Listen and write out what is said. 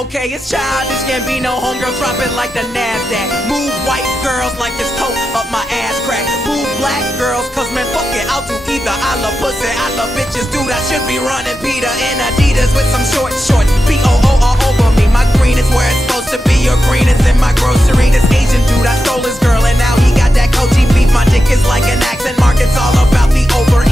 Okay, it's childish, can't be no homegirl dropping like the NASDAQ. Move white girls like this coat up my ass crack. Move black girls, cause man, fuck it, I'll do either. I love pussy, I love bitches, dude. I should be running Peter and Adidas with some short shorts. B O O all over me. My green is where it's supposed to be. Your green is in my